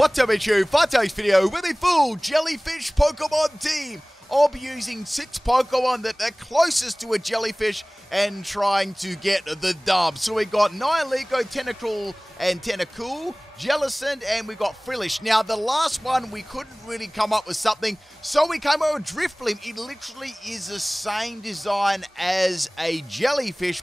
What's up, it's you, for today's video with a full jellyfish Pokemon team. I'll be using six Pokemon that are closest to a jellyfish and trying to get the dub. So we got Nihilego, Tentacruel, and Tentacool, Jellicent, and we got Frillish. Now, the last one, we couldn't really come up with something, so we came up with Drifblim. It literally is the same design as a jellyfish,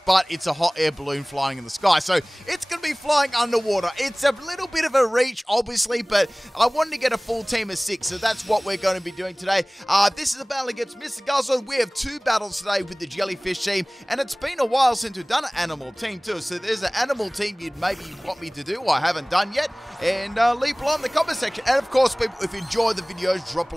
but it's a hot air balloon flying in the sky. So it's going to be flying underwater. It's a little bit of a reach, obviously, but I wanted to get a full team of six, so that's what we're going to be doing today. Uh, this is a battle against Mr. Guzzlord. We have two battles today with the jellyfish team, and it's been a while since we've done an animal team, too. So there's an animal team you'd maybe want me to do, I haven't done yet, and uh, leave below in the comment section. And of course, people, if you enjoy the videos, drop a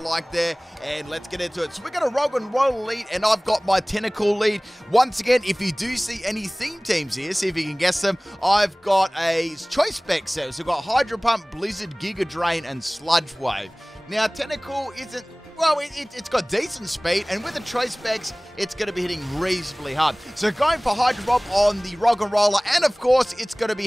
like there, and let's get into it. So we got a Roggenrola lead, and I've got my Tentacool lead. Once again, if you do see any theme teams here, see if you can guess them, I've got a choice spec set. So we've got Hydro Pump, Blizzard, Giga Drain, and Sludge Wave. Now, Tentacool isn't well, it, has it, got decent speed, and with the choice specs, it's going to be hitting reasonably hard. So going for Hydro Pump on the Roggenrola, and of course, it's going to be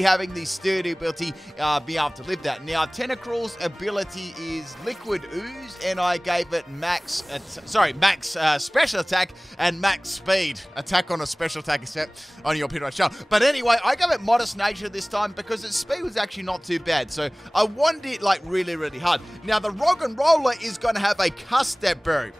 having the sturdy ability, uh, be able to live that. Now, Tentacruel's ability is Liquid Ooze, and I gave it max, sorry, max uh, special attack and max speed. Attack on a special attack except on your Pinot shell. But anyway, I gave it Modest Nature this time because its speed was actually not too bad. So I wanted it like really, really hard. Now, the Roggenrola is going to have a custom step burrow.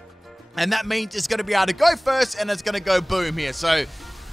And that means it's going to be able to go first and it's going to go boom here. So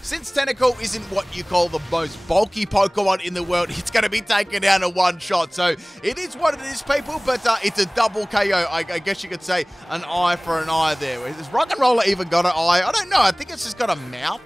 since Tentacool isn't what you call the most bulky Pokemon in the world, it's going to be taken down in one shot. So it is what it is, people, but uh, it's a double KO. I, I, guess you could say an eye for an eye there. Has Roggenrola even got an eye? I don't know. I think it's just got a mouth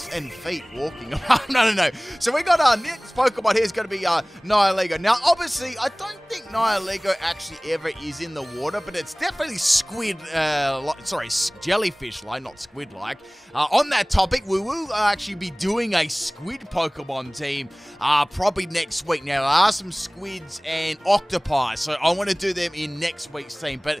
and feet walking around. no, no, no. So we got our next Pokemon here is going to be uh, Nihilego. Now, obviously, I don't think Nihilego actually ever is in the water, but it's definitely squid, uh, sorry, jellyfish-like, not squid-like. Uh, on that topic, we will uh, actually be doing a squid Pokemon team uh, probably next week. Now, there are some squids and octopi, so I want to do them in next week's team, but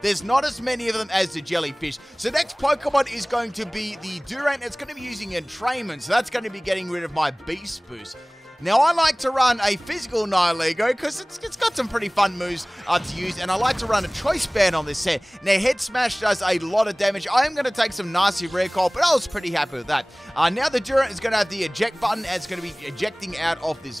there's not as many of them as the jellyfish. So next Pokemon is going to be the Durant. It's going to be using Entrainment, so that's going to be getting rid of my Beast Boost. Now, I like to run a physical Nihilego because it's, it's got some pretty fun moves uh, to use, and I like to run a Choice Band on this set. Now, Head Smash does a lot of damage. I am going to take some nasty recoil, but I was pretty happy with that. Uh, now, the Durant is going to have the eject button, and it's going to be ejecting out of this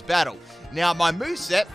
battle. Now, my move set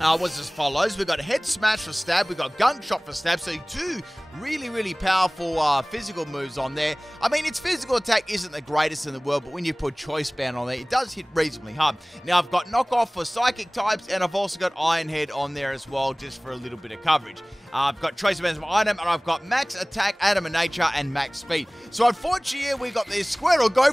uh, was as follows. We've got Head Smash for stab. We've got Gunk Shot for stab. So two really, really powerful uh, physical moves on there. I mean, its physical attack isn't the greatest in the world, but when you put Choice Band on there, it does hit reasonably hard. Now, I've got Knockoff for Psychic types, and I've also got Iron Head on there as well, just for a little bit of coverage. Uh, I've got Choice Band as my item, and I've got Max Attack, Adamant Nature, and Max Speed. So unfortunately, we got this Squirtle go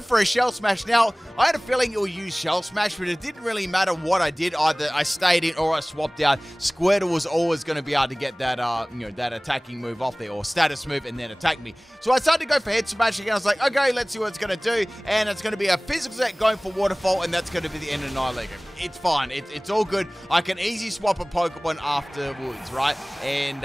for a Shell Smash. Now, I had a feeling it would use Shell Smash, but it didn't really matter what I did. Either I stayed in or I swapped out. Squirtle was always going to be able to get that, uh, you know, that attacking move off there, or status move, and then attack me. So I started to go for head smash again. I was like, okay, let's see what it's going to do. And it's going to be a physical set going for Waterfall, and that's going to be the end of Nihilego. It's fine. It, it's all good. I can easy swap a Pokemon afterwards, right? And,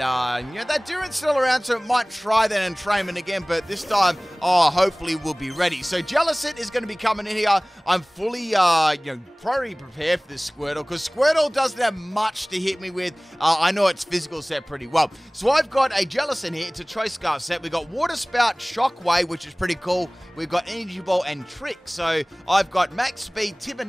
uh, you know, that Durant's still around, so it might try that entrainment again, but this time, oh, hopefully we'll be ready. So Jellicent is going to be coming in here. I'm fully, uh, you know, probably prepared for this Squirtle, because Squirtle doesn't have much to hit me with. Uh, I know its physical set pretty well. So I've got a Jellicent here. It's a Choice Scarf set. We've got Water Spout, Shockwave, which is pretty cool. We've got Energy Ball and Trick. So I've got Max Speed, Timid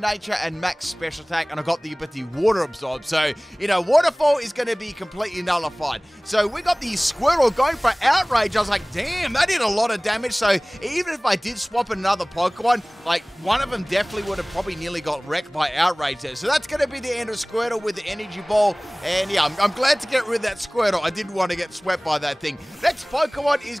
Nature, and Max Special Attack, and I've got the ability Water Absorb. So, you know, Waterfall is going to be completely nullified. So we got the Squirtle going for Outrage. I was like, damn, that did a lot of damage. So even if I did swap another Pokemon, like one of them definitely would have probably nearly got wrecked by Outrage there. So that's going to be the end of Squirtle with the Energy Ball. And yeah, I'm, I'm glad to get rid of that Squirtle. I didn't want to get swept by that thing. Next Pokemon is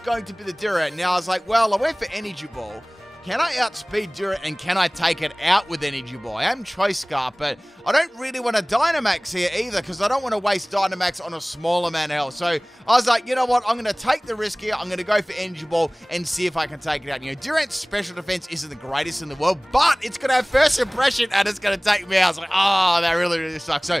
going to be the Durant. Now I was like, well, I went for Energy Ball. Can I outspeed Durant and can I take it out with Energy Ball? I am Choice Scarf, but I don't really want to Dynamax here either because I don't want to waste Dynamax on a small amount of health. So I was like, you know what? I'm going to take the risk here. I'm going to go for Energy Ball and see if I can take it out. You know, Durant's special defense isn't the greatest in the world, but it's going to have first impression and it's going to take me out. I was like, oh, that really, really sucks. So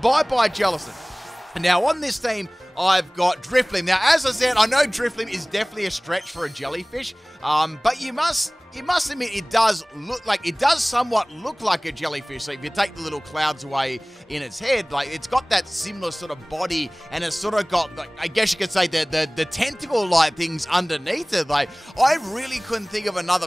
bye-bye Jellicent. Now on this team, I've got Drifblim. Now, as I said, I know Drifblim is definitely a stretch for a jellyfish, um, but you must you must admit it does look like it does somewhat look like a jellyfish. So if you take the little clouds away in its head, like it's got that similar sort of body, and it's sort of got, like, I guess you could say the the, the tentacle like things underneath it. Like I really couldn't think of another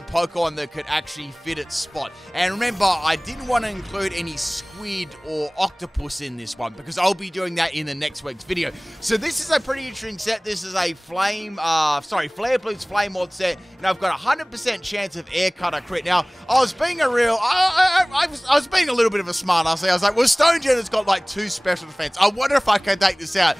Pokemon that could actually fit its spot. And remember, I didn't want to include any squid or octopus in this one because I'll be doing that in the next week's video. So this is a pretty interesting set. This is a flame, uh, sorry, Flare Boost Flame Orb set, and I've got a 100% chance of air cutter crit. Now, I was being a real, I, I, I, was, I was being a little bit of a smart ass. I was like, well, Stone Stonjourner has got like two special defense. I wonder if I can take this out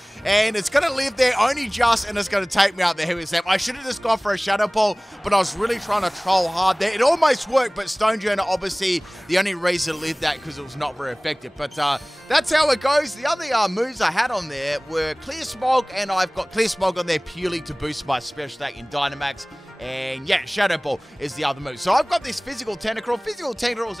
and it's going to live there only just, and it's going to take me out the heavy step. I should have just gone for a Shadow Ball, but I was really trying to troll hard there. It almost worked, but Stone Stonjourner, obviously, the only reason it lived that because it was not very effective. But uh, that's how it goes. The other uh, moves I had on there were Clear Smog, and I've got Clear Smog on there purely to boost my special attack in Dynamax. And yeah, Shadow Ball is the other move. So I've got this Physical Tentacruel. Physical Tentacruel is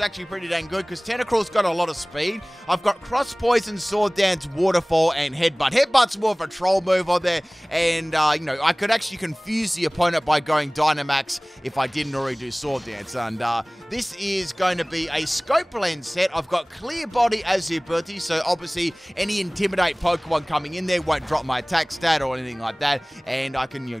actually pretty dang good because Tentacruel's got a lot of speed. I've got Cross Poison, Sword Dance, Waterfall, and Headbutt. Headbutt's more of a troll move on there. And, uh, you know, I could actually confuse the opponent by going Dynamax if I didn't already do Sword Dance. And uh, this is going to be a Scope Lens set. I've got Clear Body as the ability. So obviously any Intimidate Pokemon coming in there won't drop my attack stat or anything like that. And I can, you know,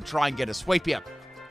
try and get a sweep here.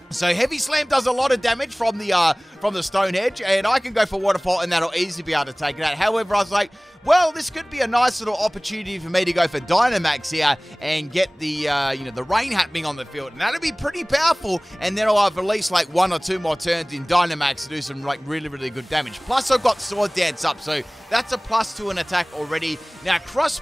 So Heavy Slam does a lot of damage from the uh, from the Stone Edge, and I can go for Waterfall, and that'll easily be able to take it out. However, I was like, well, this could be a nice little opportunity for me to go for Dynamax here and get the uh, you know the rain happening on the field, and that'll be pretty powerful. And then I'll have at least like one or two more turns in Dynamax to do some like really really good damage. Plus, I've got Sword Dance up, so that's a plus to an attack already. Now, Cross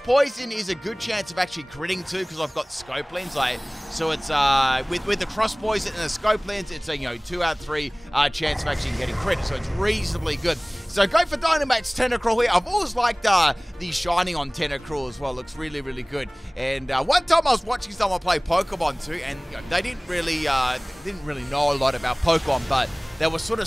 Poison is a good chance of actually critting too because I've got Scope Lens. Like, so it's uh with with the Cross Poison and the Scope Lens, it's a you know two out of three uh, chance of actually getting credit, so it's reasonably good. So go for Dynamax Tentacruel here. I've always liked uh, the Shining on Tentacruel as well. Looks really, really good. And uh, one time I was watching someone play Pokemon too, and you know, they didn't really uh, didn't really know a lot about Pokemon, but they were sort of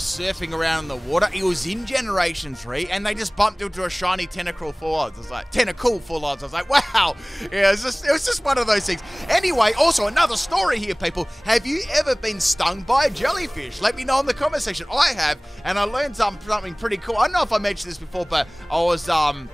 surfing around in the water. It was in Generation 3, and they just bumped into a shiny Tentacruel full odds. I was like, Tentacool full odds. I was like, wow. Yeah, it was, just, it was just one of those things. Anyway, also another story here, people. Have you ever been stung by a jellyfish? Let me know in the comment section. I have, and I learned something pretty cool. I don't know if I mentioned this before, but I was, um,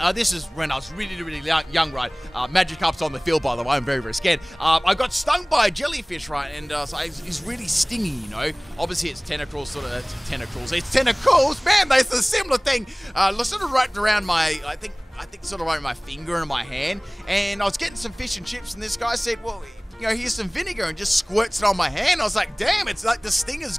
uh, this is when I was really, really young, right? Uh, Magikarp's on the field, by the way. I'm very, very scared. Uh, I got stung by a jellyfish, right? And uh, so it's, really stingy, you know? Obviously, it's tentacles, sort of, It's tentacles. It's tentacles! Man, that's a similar thing. Uh, sort of wrapped around my, I think, I think sort of around my finger and my hand. And I was getting some fish and chips, and this guy said, well, you know, here's some vinegar and just squirts it on my hand. I was like, damn, it's like the sting is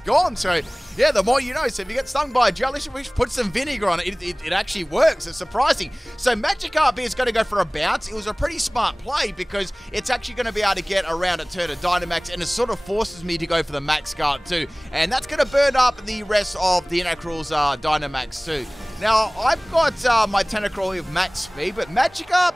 gone. So, yeah, the more you know. So if you get stung by a jellyfish, put some vinegar on it. It, it, it actually works. It's surprising. So Magikarp is going to go for a bounce. It was a pretty smart play because it's actually going to be able to get around a turn of Dynamax and it sort of forces me to go for the Max Guard too. And that's going to burn up the rest of the Tentacruel's uh, Dynamax too. Now, I've got uh, my Tentacruel with max speed, but Magikarp,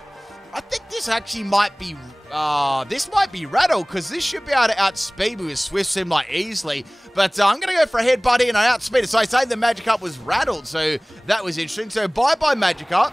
I think this actually might be uh, this might be Rattle, because this should be able to outspeed me with Swift Swim like easily. But uh, I'm going to go for a head buddy and I outspeed it. So I say the Magikarp was rattled, so that was interesting. So bye-bye Magikarp.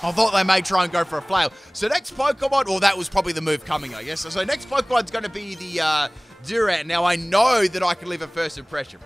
I thought they may try and go for a flail. So next Pokemon, or that was probably the move coming, I guess. So next Pokemon's going to be the uh, Durant. Now I know that I can leave a first impression.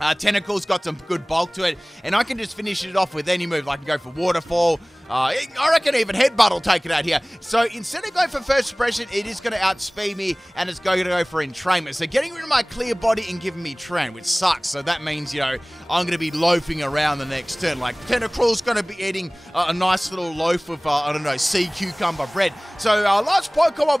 Uh, Tentacle's got some good bulk to it, and I can just finish it off with any move. I can go for Waterfall, uh, I reckon even Headbutt will take it out here. So instead of going for First Impression, it is going to outspeed me, and it's going to go for Entrainment. So getting rid of my Clear Body and giving me Truant, which sucks. So that means, you know, I'm going to be loafing around the next turn. Like, Tentacruel's going to be eating uh, a nice little loaf of, uh, I don't know, sea cucumber bread. So uh, last Pokemon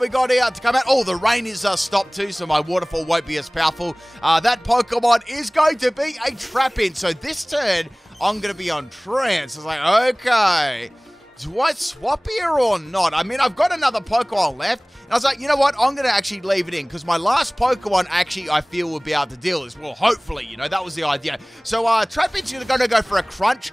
we got here to come out. Oh, the rain is uh, stopped too, so my Waterfall won't be as powerful. Uh, that Pokemon is going to be a Trapinch. So this turn, I'm to be on trance. It's like, okay, do I swap here or not? I mean, I've got another Pokemon left. And I was like, you know what? I'm going to actually leave it in because my last Pokemon actually I feel will be able to deal this. Well, hopefully, you know, that was the idea. So, uh, Trapinch is going to go for a Crunch.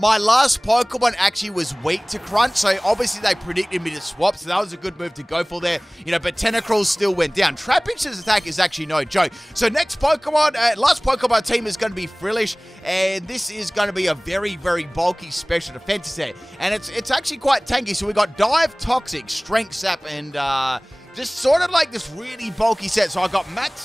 My last Pokemon actually was weak to Crunch, so obviously they predicted me to swap, so that was a good move to go for there. You know, but Tentacruel still went down. Trapinch's attack is actually no joke. So next Pokemon, uh, last Pokemon team is going to be Frillish, and this is going to be a very, very bulky special defense set. And it's, it's actually quite tanky, so we got Dive, Toxic, Strength Sap, and, uh, just sort of like this really bulky set. So I've got max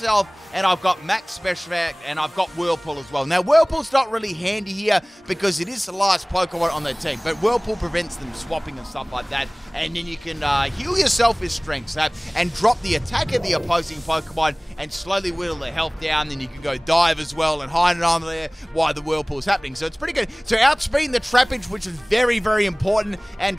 health and I've got max special and I've got Whirlpool as well. Now, Whirlpool's not really handy here because it is the last Pokemon on the team, but Whirlpool prevents them swapping and stuff like that. And then you can uh, heal yourself with Strength Sap and drop the attack of the opposing Pokemon and slowly whittle their health down. Then you can go dive as well and hide it on there while the Whirlpool's happening. So it's pretty good. So outspeeding the Trapinch, which is very, very important, and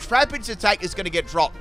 Trapinch attack is going to get dropped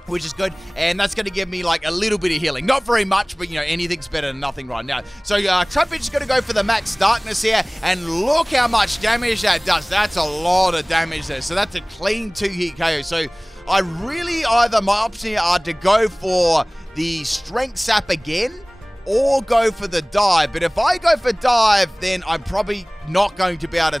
which is good. And that's going to give me like a little bit of healing. Not very much, but you know, anything's better than nothing right now. So uh, Trapinch is going to go for the max darkness here. And look how much damage that does. That's a lot of damage there. So that's a clean two hit KO. So I really either my options are to go for the strength sap again or go for the dive. But if I go for dive, then I'm probably not going to be able to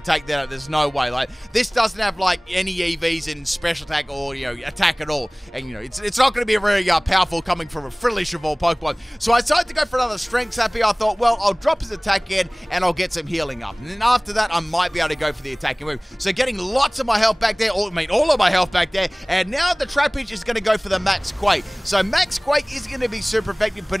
take that out. There's no way. Like this doesn't have like any EVs in special attack or you know attack at all, and you know it's it's not going to be very uh, powerful coming from a Frillish of all Pokemon. So I decided to go for another Strength Sappy. I thought, well, I'll drop his attack in and I'll get some healing up, and then after that I might be able to go for the attacking move. So getting lots of my health back there, or I mean all of my health back there, and now the Trapinch is going to go for the Max Quake. So Max Quake is going to be super effective, but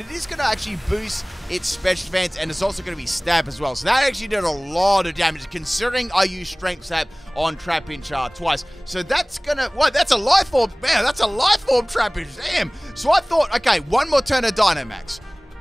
it is going to actually boost its special defense, and it's also going to be stab as well. So that actually did a lot of damage, considering I used Strength Sap on Trapinch uh, twice. So that's going to, what, that's a life orb, man, that's a life orb Trapinch, damn. So I thought, okay, one more turn of Dynamax.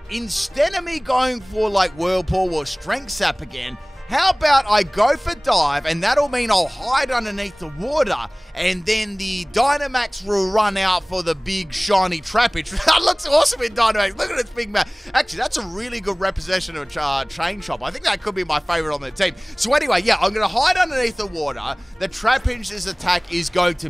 Instead of me going for like Whirlpool or Strength Sap again, how about I go for dive, and that'll mean I'll hide underneath the water, and then the Dynamax will run out for the big shiny Trapinch. that looks awesome in Dynamax. Look at its big mouth. Actually, that's a really good representation of uh, Chain Chomp. I think that could be my favorite on the team. So anyway, yeah, I'm going to hide underneath the water. The Trapinch's attack is going to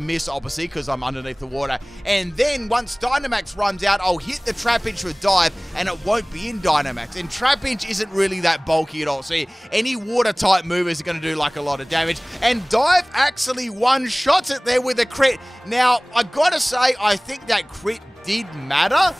miss, obviously, because I'm underneath the water. And then once Dynamax runs out, I'll hit the Trapinch with dive, and it won't be in Dynamax. And Trapinch isn't really that bulky at all. So any water type move is going to do like a lot of damage. And Dive actually one shots it there with a crit. Now, I got to say, I think that crit did matter.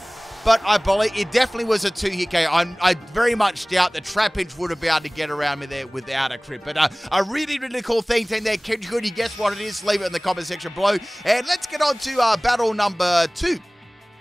But I believe it definitely was a two hit KO. I, I very much doubt the Trapinch would have been able to get around me there without a crit. But uh, a really, really cool thing team there. Can you guess what it is? Leave it in the comment section below. And let's get on to uh, battle number two.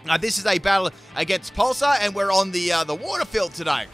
Uh, this is a battle against Pulsar, and we're on the uh, the water field today.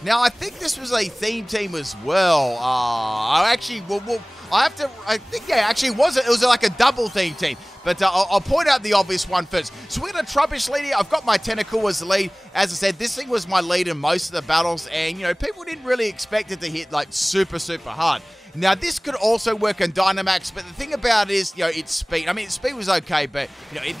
Now, I think this was a theme team as well. Uh, I actually, well, well, I have to, I think, yeah, actually was, it was like a double theme team. But uh, I'll, I'll, point out the obvious one first. So we're going to Trubbish lead here. I've got my Tentacool as the lead. As I said, this thing was my lead in most of the battles. And, you know, people didn't really expect it to hit, like, super, super hard. Now, this could also work on Dynamax, but the thing about it is, you know, its speed. I mean, its speed was okay, but, you know, it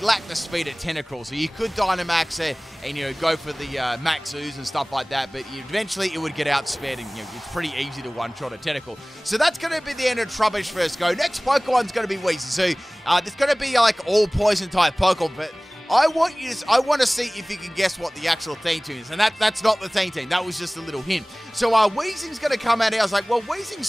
lacked the speed at Tentacruel. So you could Dynamax it and, you know, go for the uh, Max Ooze and stuff like that, but eventually it would get outspeed, and, you know, it's pretty easy to one-shot a Tentacool. So that's going to be the end of Trubbish first go. Next Pokemon's going to be Weezing. So uh, there's going to be, like, all poison-type Pokemon, but I want you to, I want to see if you can guess what the actual theme tune is. And that that's not the theme tune. That was just a little hint. So uh, Weezing's going to come out here. I was like, well, Weezing's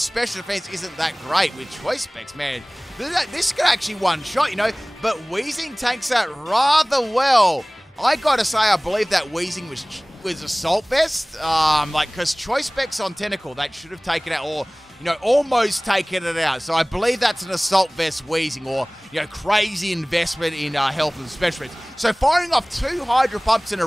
special defense isn't that great with choice specs, man. This could actually one shot, you know. But Weezing takes that rather well. I got to say, I believe that Weezing was was Assault Vest. Um, like, because choice specs on Tentacool, that should have taken out, or you know, almost taken it out. So I believe that's an assault vest Weezing or, you know, crazy investment in uh, health and special So firing off two Hydro Pumps in a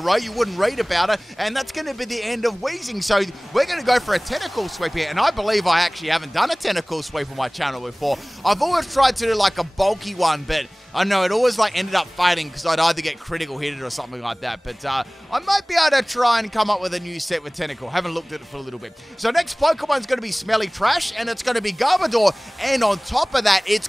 row, you wouldn't read about it, and that's going to be the end of Weezing. So we're going to go for a Tentacool sweep here, and I believe I actually haven't done a Tentacool sweep on my channel before. I've always tried to do like a bulky one, but I know it always like ended up fading because I'd either get critical hit or something like that. But uh, I might be able to try and come up with a new set with Tentacool. Haven't looked at it for a little bit. So next Pokemon's going to be Smelly Trash, and it's going to be Garbodor. And on top of that, it's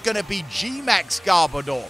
going to be G-Max Garbodor.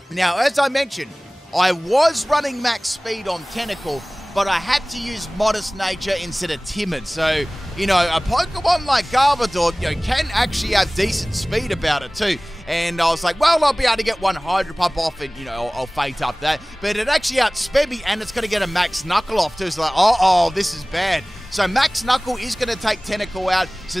Now, as I mentioned, I was running max speed on Tentacool, but I had to use Modest Nature instead of Timid. So, you know, a Pokemon like Garbodor, you know, can actually have decent speed about it too. And I was like, well, I'll be able to get one Hydro Pump off and, you know, I'll, I'll up that. But it actually outsped me and it's going to get a Max Knuckle off too. It's like, oh, oh, this is bad. So Max Knuckle is going to take Tentacool out. So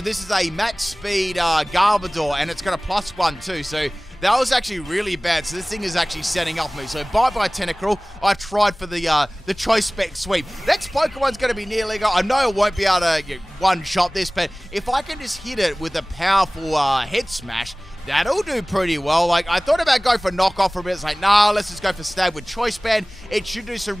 this is a max speed uh, Garbodor, and it's got a plus one too. So That was actually really bad. So this thing is actually setting up me. So bye-bye Tentacruel. I tried for the uh, the choice spec sweep. Next Pokemon's going to be Nihilego. I know I won't be able to you know, one-shot this, but if I can just hit it with a powerful uh, head smash, That'll do pretty well. Like, I thought about going for knockoff for a bit. It's like, nah, let's just go for stab with Choice Band. It should do some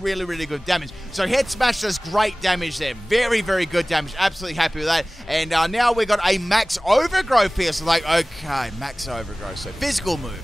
really, really good damage. So Head Smash does great damage there. Very, very good damage. Absolutely happy with that. And uh, now we got a Max Overgrowth here. So, like, okay, Max Overgrowth. So, physical move.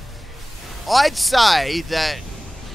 I'd say that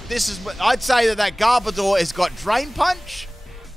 this is... I'd say that that Garbodor has got Drain Punch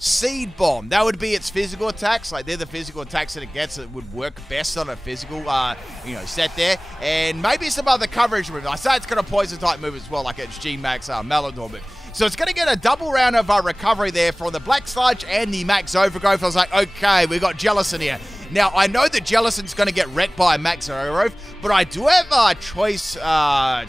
Seed Bomb. That would be its physical attacks. Like, they're the physical attacks that it gets that would work best on a physical, uh, you know, set there. And maybe some other coverage move. I say it's got a poison type move as well, like its G-Max uh, Malodor move. So it's going to get a double round of uh, recovery there from the Black Sludge and the Max Overgrowth. I was like, okay, we got Jellicent here. Now, I know that Jellicent's going to get wrecked by Max Overgrowth, but I do have a Choice, uh,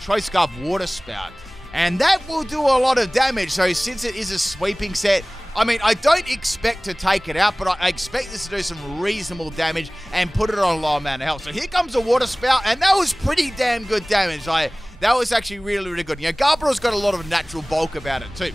Choice Scarf Water Spout. And that will do a lot of damage. So since it is a sweeping set, I mean, I don't expect to take it out, but I expect this to do some reasonable damage and put it on a low amount of health. So here comes a water spout, and that was pretty damn good damage. I That was actually really, really good. You know, Garbodor's got a lot of natural bulk about it too.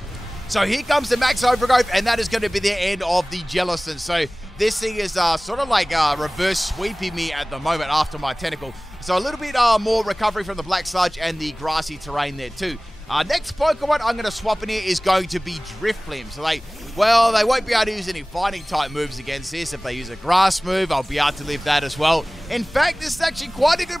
So here comes the Max Overgrowth, and that is going to be the end of the Jellicent. So this thing is uh, sort of like uh, reverse sweeping me at the moment after my Tentacool. So a little bit uh, more recovery from the Black Sludge and the grassy terrain there too. Uh, next Pokemon I'm going to swap in here is going to be Drifblim. So they, well, they won't be able to use any fighting type moves against this. If they use a grass move, I'll be able to live that as well. In fact, this is actually quite a good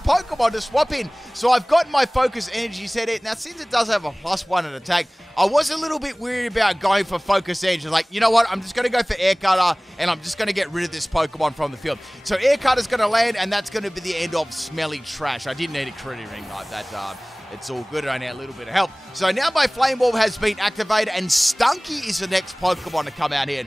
Pokemon to swap in. So I've got my Focus Energy set. Now, since it does have a plus one in attack, I was a little bit weird about going for Focus Energy. Like, you know what? I'm just going to go for Air Cutter, and I'm just going to get rid of this Pokemon from the field. So Air Cutter's going to land, and that's going to be the end of Smelly Trash. I didn't need a Critty Ring like that. Uh, it's all good. I only a little bit of help. So now my Flame Orb has been activated, and Stunky is the next Pokemon to come out here.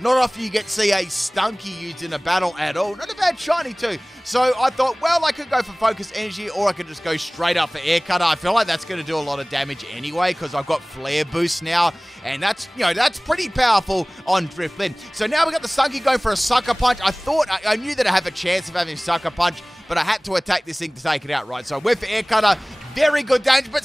Not often you get to see a Stunky used in a battle at all. Not a bad shiny too. So I thought, well, I could go for Focus Energy, or I could just go straight up for Air Cutter. I feel like that's going to do a lot of damage anyway, because I've got Flare Boost now, and that's, you know, that's pretty powerful on Drifblim. So now we got the Stunky going for a Sucker Punch. I thought, I, I knew that I have a chance of having Sucker Punch, but I had to attack this thing to take it out, right? So I went for Air Cutter, very good damage, but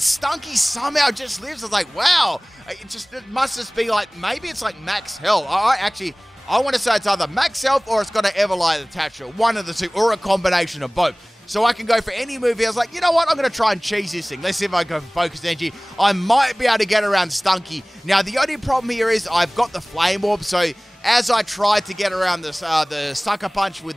Stunky somehow just lives. I was like, wow, it just it must just be like, maybe it's like max health. I actually, I want to say it's either max health or it's got an Eviolite attached one of the two, or a combination of both. So I can go for any move. I was like, you know what? I'm going to try and cheese this thing. Let's see if I go for Focus Energy. I might be able to get around Stunky. Now, the only problem here is I've got the Flame Orb, so as I tried to get around this, uh, the Sucker Punch with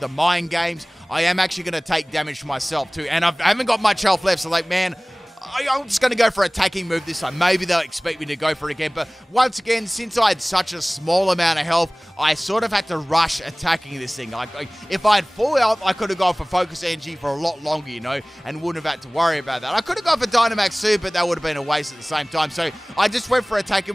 the Mind Games, I am actually going to take damage myself too. And I've, I haven't got much health left, so like, man, I, am just going to go for attacking move this time. Maybe they'll expect me to go for it again. But once again, since I had such a small amount of health, I sort of had to rush attacking this thing. Like, like if I had full health, I could have gone for Focus Energy for a lot longer, you know, and wouldn't have had to worry about that. I could have gone for Dynamax too, but that would have been a waste at the same time. So I just went for attacking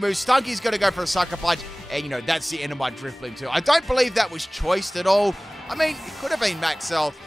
move. Stunky's going to go for a Sucker Punch. And, you know, that's the end of my Drifblim too. I don't believe that was choiced at all. I mean, it could have been max health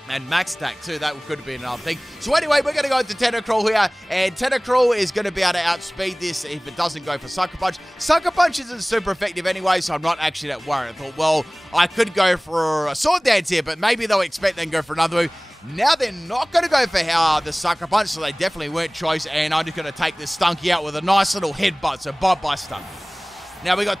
and max Stack too. That could have been another thing. So anyway, we're going to go into Tentacruel here, and Tentacruel is going to be able to outspeed this if it doesn't go for Sucker Punch. Sucker Punch isn't super effective anyway, so I'm not actually that worried. I thought, well, I could go for a Sword Dance here, but maybe they'll expect then go for another move. Now they're not going to go for uh, the Sucker Punch, so they definitely weren't choice, and I'm just going to take this Stunky out with a nice little headbutt, so bye-bye Stunky. Now we got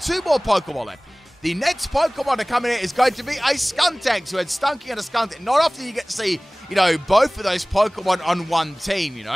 two more Pokemon left. The next Pokemon to come in is going to be a Skuntank. So it's Stunky and a Skuntank. Not often you get to see, you know, both of those Pokemon on one team, you know.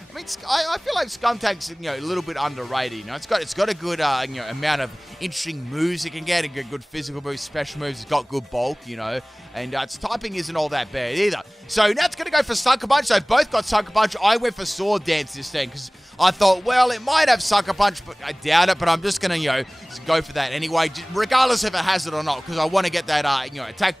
I mean, I, I feel like Skuntank's, you know, a little bit underrated. You know, it's got it's got a good, uh, you know, amount of interesting moves it can get, a good, good physical moves, special moves. It's got good bulk, you know, and uh, its typing isn't all that bad either. So now it's going to go for Sucker Punch. So both got Sucker Punch. I went for Sword Dance this thing because I thought, well, it might have Sucker Punch, but I doubt it. But I'm just going to, you know, go for that anyway, regardless if it has it or not, because I want to get that, uh, you know, attack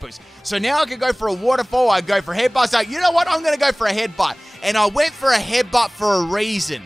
boost. So now I can go for a Waterfall. I go for Headbutt. So, you know what? I'm going to go for a Headbutt. And I went for a Headbutt for a reason.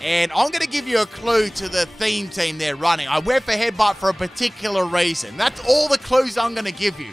And I'm going to give you a clue to the theme team they're running. I went for Headbutt for a particular reason. That's all the clues I'm going to give you.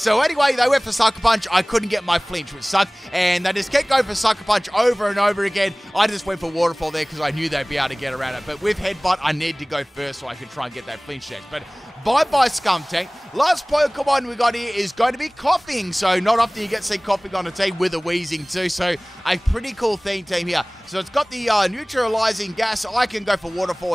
So anyway, they went for Sucker Punch. I couldn't get my flinch, which sucked. And they just kept going for Sucker Punch over and over again. I just went for Waterfall there because I knew they'd be able to get around it. But with Headbutt, I need to go first so I could try and get that flinch chance. But bye-bye Skuntank. Last Pokemon we got here is going to be Koffing. So not often you get to see Koffing on a team with a Weezing too. So a pretty cool theme team here. So it's got the uh, neutralizing gas. I can go for Waterfall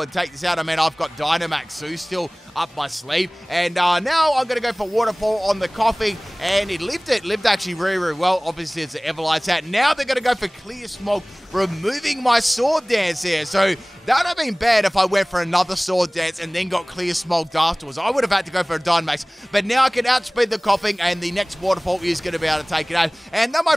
and take this out. I mean, I've got Dynamax who's still up my sleeve. And uh, now I'm going to go for Waterfall on the Koffing. And it lived it. Lived actually very, very well. Obviously, it's the Eviolite's hat. Now they're going to go for Clear Smog, removing my Sword Dance here. So that would have been bad if I went for another Sword Dance and then got Clear Smog afterwards. I would have had to go for a Dynamax. But now I can outspeed the Koffing, and the next Waterfall is going to be able to take it out. And that, my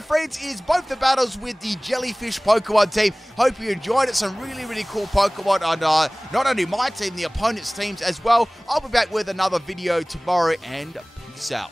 friends, is both the battles with the Jellyfish Pokemon team. Hope you enjoyed it. Some really, really cool Pokemon on uh, not only my team, the opponent's teams as well. I'll be back with another video tomorrow, and peace out.